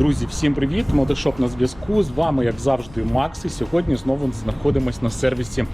Друзі, всім привіт! Мотошоп на зв'язку. З вами, як завжди, Макс. І сьогодні знову знаходимось на сервісі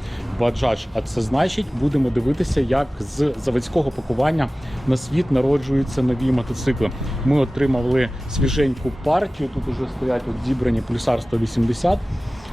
Bajaj. А це значить, будемо дивитися, як з заводського пакування на світ народжуються нові мотоцикли. Ми отримали свіженьку партію. Тут уже стоять от зібрані Pulsar 180.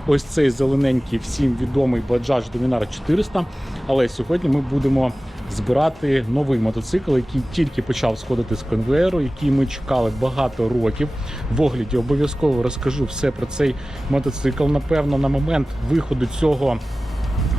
Ось цей зелененький, всім відомий Bajaj Dominar 400. Але сьогодні ми будемо збирати новий мотоцикл, який тільки почав сходити з конвеєру, який ми чекали багато років. В огляді обов'язково розкажу все про цей мотоцикл. Напевно, на момент виходу цього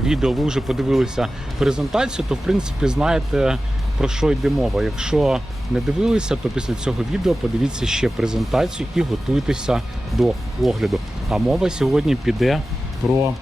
відео ви вже подивилися презентацію, то в принципі знаєте про що йде мова. Якщо не дивилися, то після цього відео подивіться ще презентацію і готуйтеся до огляду. А мова сьогодні піде про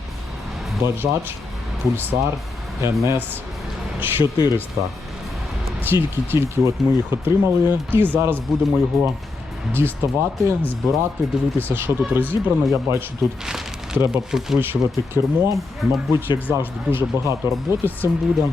Bajaj Pulsar NS 400. Тільки-тільки от ми їх отримали, і зараз будемо його діставати, збирати, дивитися, що тут розібрано. Я бачу, тут треба прикручувати кермо. Мабуть, як завжди, дуже багато роботи з цим буде.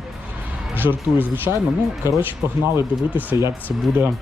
Жартую, звичайно. Ну, коротше, погнали дивитися, як це буде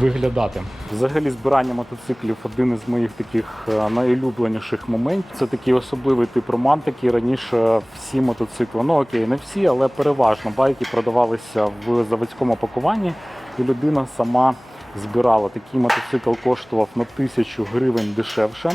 виглядати. Взагалі, збирання мотоциклів один із моїх таких е, найулюбленіших моментів. Це такий особливий тип романтики. Раніше всі мотоцикли, ну окей, не всі, але переважно байки продавалися в заводському пакуванні, і людина сама збирала. Такий мотоцикл коштував на тисячу гривень дешевше,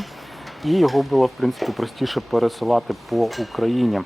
і його було в принципі простіше пересилати по Україні.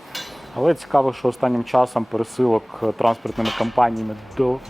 Але цікаво, що останнім часом пересилок е, транспортними компаніями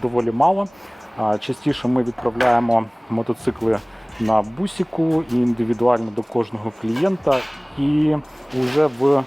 доволі мало. Частіше ми відправляємо мотоцикли на бусіку і індивідуально до кожного клієнта і вже в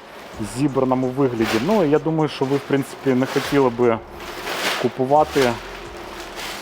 зібраному вигляді. Ну я думаю, що ви в принципі не хотіли би купувати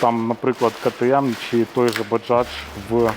там, наприклад, КТМ чи той же Bajaj в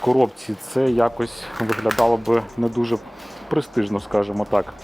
коробці. Це якось виглядало би не дуже престижно, скажімо так.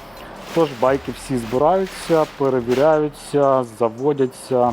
Тож байки всі збираються, перевіряються, заводяться,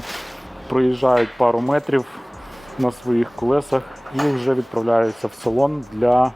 проїжджають пару метрів на своїх колесах і вже відправляються в салон для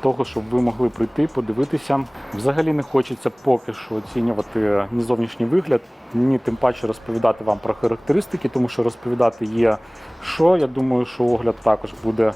того, щоб ви могли прийти, подивитися. Взагалі не хочеться поки що оцінювати ні зовнішній вигляд, ні тим паче розповідати вам про характеристики, тому що розповідати є що. Я думаю, що огляд також буде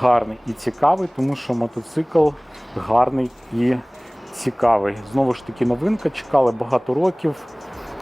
гарний і цікавий, тому що мотоцикл гарний і цікавий. Знову ж таки, новинка. Чекали багато років.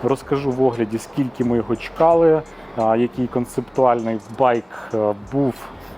Розкажу в огляді, скільки ми його чекали, який концептуальний байк е, був,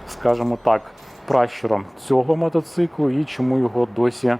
скажімо так, пращуром цього мотоциклу і чому його досі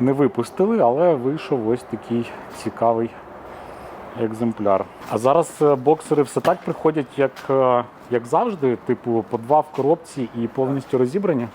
не випустили, але вийшов ось такий цікавий екземпляр. А зараз е, боксери все так приходять, як, е, як завжди, типу, по два в коробці і повністю розібрані.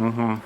Угу.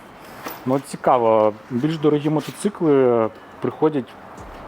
Ну, цікаво, більш дорогі мотоцикли приходять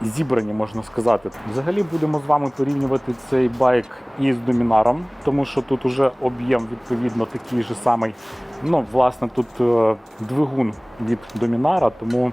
зібрані, можна сказати. Взагалі будемо з вами порівнювати цей байк із домінаром, тому що тут уже об'єм відповідно такий же самий. Ну, власне, тут е, двигун від домінара, тому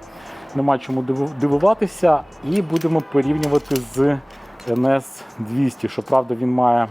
нема чому дивуватися. І будемо порівнювати з NS 200. Щоправда, він має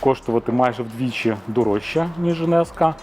коштувати майже вдвічі дорожче, ніж NS.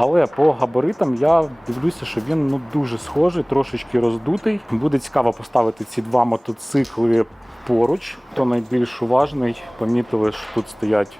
Але по габаритам я дивлюся, що він ну дуже схожий, трошечки роздутий. Буде цікаво поставити ці два мотоцикли поруч. Хто найбільш уважний, помітили, що тут стоять.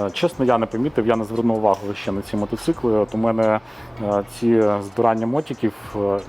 е, Чесно, я не помітив, я не звернув увагу ще на ці мотоцикли. От у мене е, ці збирання мотиків е,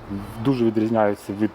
дуже відрізняються від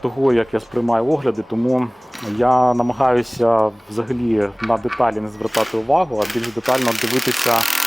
того, як я сприймаю огляди, тому я намагаюся взагалі на деталі не звертати увагу, а більш детально дивитися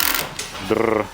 Дррр.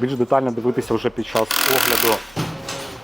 Більш детально дивитися вже під час огляду.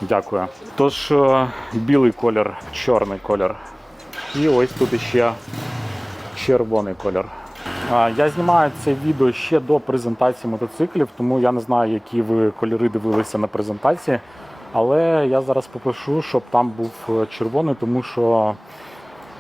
Дякую. Тож, е, білий колір, чорний колір. І ось тут іще червоний колір. Я знімаю це відео ще до презентації мотоциклів, тому я не знаю, які ви кольори дивилися на презентації. Але я зараз попрошу, щоб там був е, червоний, тому що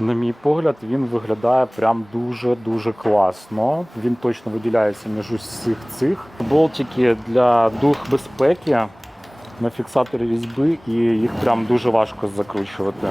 на мій погляд, він виглядає прям дуже-дуже класно. Він точно виділяється між усіх цих. Болтики для дух безпеки на фіксаторі різьби, і їх прям дуже важко закручувати.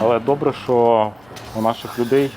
Але добре, що у наших людей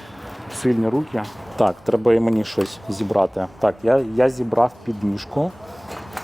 сильні руки. Так, треба і мені щось зібрати. Так, я, я зібрав підніжку.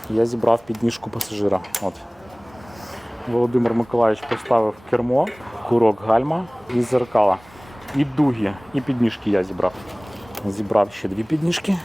Я зібрав підніжку пасажира. От. Володимир Миколаївич поставив кермо, курок гальма і зеркала. І дуги, і підніжки я зібрав. Зібрав ще дві підніжки.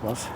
Клас.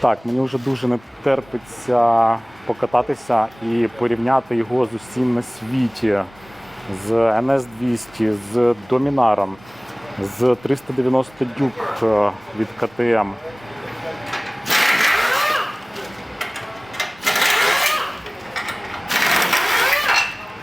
Так, мені вже дуже не терпиться покататися і порівняти його з усім на світі. З NS200, з Домінаром, з 390 дюк е, від КТМ.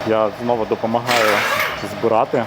Я знову допомагаю збирати.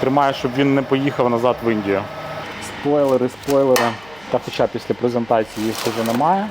Тримаю, щоб він не поїхав назад в Індію. Спойлери, спойлери. Та хоча після презентації їх вже немає.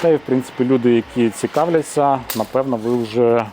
Та і в принципі люди, які цікавляться, напевно, ви вже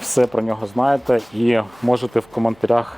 все про нього знаєте і можете в коментарях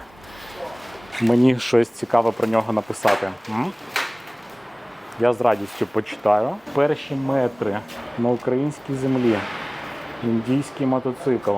мені щось цікаве про нього написати. Я з радістю почитаю. Перші метри на українській землі. Індійський мотоцикл.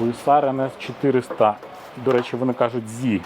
Pulsar NS 400. До речі, вони кажуть зі.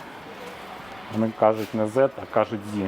Вони кажуть не Z, а кажуть зі.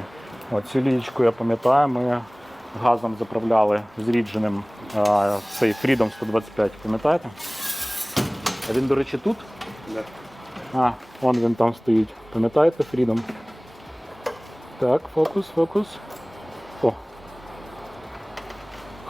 Оцю лієчку я пам'ятаю, ми газом заправляли зрідженим а, цей Freedom 125, пам'ятаєте? А він, до речі, тут? А, он він там стоїть. Пам'ятаєте Freedom? Так, фокус, фокус.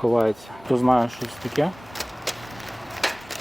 Ховається. Хто знає, що це таке?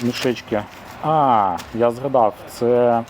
Мішечки. А, я згадав, це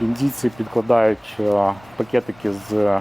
індійці підкладають е, пакетики з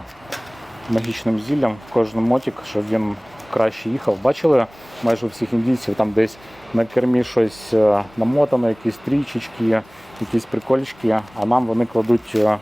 магічним зіллям в кожен мотик, щоб він краще їхав. Бачили майже у всіх індійців там десь на кермі щось е, намотано, якісь трічечки, якісь прикольчики, а нам вони кладуть е,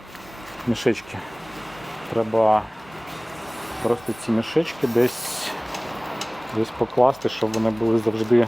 мішечки. Треба просто ці мішечки десь, десь покласти, щоб вони були завжди е,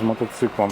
з мотоциклом.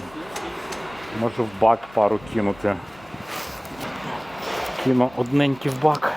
Можу в бак пару кинути. Кину одненький в бак.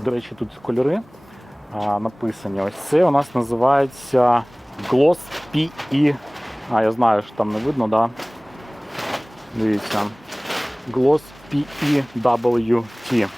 До речі, тут кольори а, написані. Ось це у нас називається Gloss PE. А, я знаю, що там не видно, да? Дивіться. Gloss PEWT.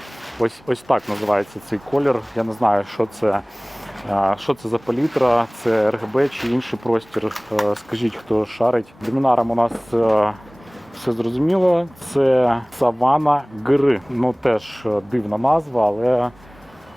Ось, ось так називається цей колір. Я не знаю, що це. Що це за палітра, це РГБ чи інший простір. Е, Скажіть, хто шарить. Домінаром у нас е, все зрозуміло. Це Савана Гри. Ну теж е, дивна назва, але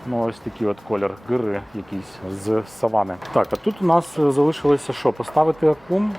ну, ось такий от колір гири якийсь з савани. Так, а тут у нас е, залишилося що? Поставити акум.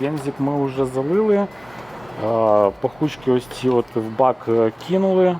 Бензик ми вже залили. Е, Пахучки ось ці от в бак е, кинули.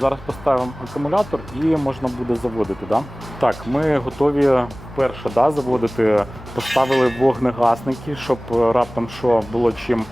Зараз поставимо акумулятор і можна буде заводити. Да? Так, ми готові перше да, заводити. Поставили вогнегасники, щоб е, раптом що було чим е,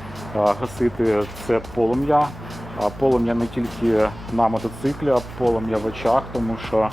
гасити це полум'я. Полум'я не тільки на мотоциклі, а полум'я в очах, тому що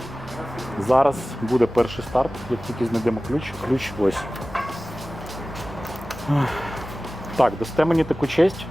зараз буде перший старт, як тільки знайдемо ключ, ключ ось. Так, дасте мені таку честь.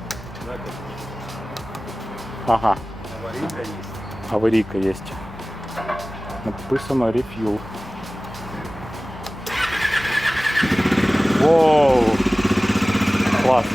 Ага. Аварийка есть. Написано refuel. Воу! Класс.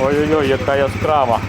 Ой-ой-ой, яка яскрава.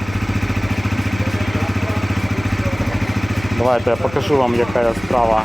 Давайте я покажу вам, яка яскрава.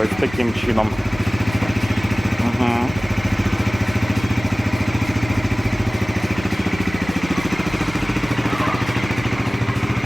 Ось таким чином.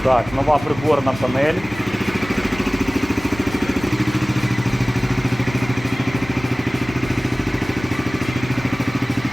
Так, нова приборна панель.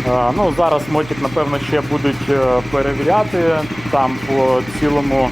А, Ну, зараз мотик, напевно, ще будуть е, перевіряти там по цілому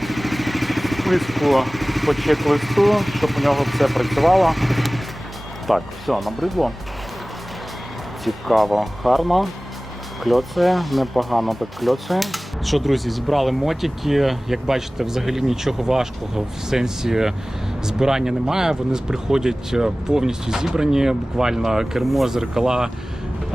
списку по чек-листу, щоб у нього все працювало. Так, все, набридло. Цікаво, гарно. Кльоцає, непогано так кльоцає. Що, друзі, зібрали мотики. Як бачите, взагалі нічого важкого в сенсі збирання немає. Вони приходять е, повністю зібрані, буквально кермо, зеркала,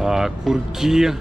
е, курки.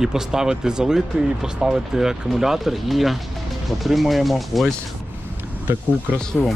І поставити залити, і поставити акумулятор, і отримуємо ось таку красу.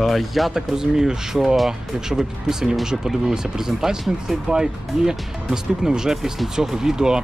Е, Я так розумію, що якщо ви підписані, ви вже подивилися презентацію на цей байк, і наступним вже після цього відео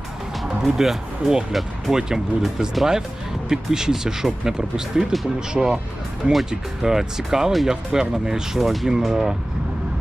буде огляд. Потім буде тест-драйв. Підпишіться, щоб не пропустити, тому що мотик е, цікавий. Я впевнений, що він е,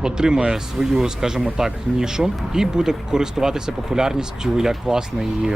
отримує свою, скажімо так, нішу і буде користуватися популярністю, як власне і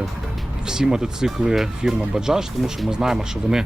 всі мотоцикли фірми Bajaj, тому що ми знаємо, що вони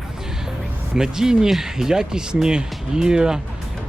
надійні, якісні і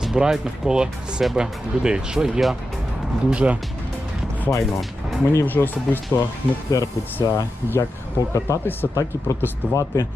збирають навколо себе людей, що є дуже файно. Мені вже особисто не терпиться як покататися, так і протестувати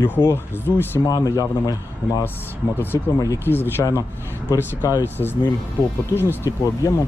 його з усіма наявними у нас мотоциклами, які, звичайно, пересікаються з ним по потужності, по об'єму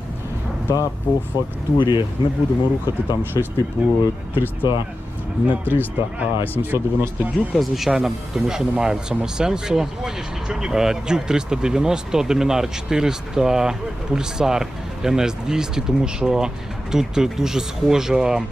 та по фактурі. Не будемо рухати там щось типу 300, не 300, а 790 дюка, звичайно, тому що немає в цьому сенсу. Е, Дюк 390, Домінар 400, Пульсар NS 200, тому що тут дуже схожа.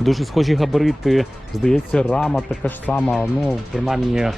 Дуже схожі габарити, здається, рама така ж сама, ну принаймні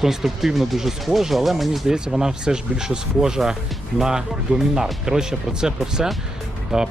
конструктивно дуже схожа, але мені здається, вона все ж більше схожа на домінар. Коротше, про це про все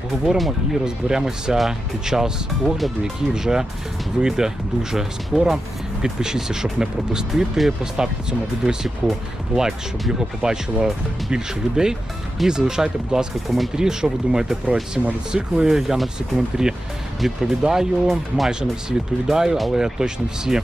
поговоримо і розберемося під час огляду, який вже вийде дуже скоро. Підпишіться, щоб не пропустити. Поставте цьому відосику лайк, щоб його побачило більше людей. І залишайте, будь ласка, коментарі, що ви думаєте про ці мотоцикли. Я на всі коментарі відповідаю. Майже на всі відповідаю, але я точно всі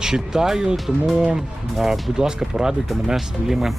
читаю. Тому, е, будь ласка, порадуйте мене своїми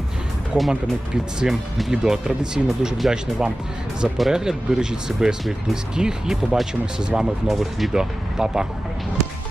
коментами під цим відео. Традиційно дуже вдячний вам за перегляд. Бережіть себе і своїх близьких і побачимося з вами в нових відео. Па-па!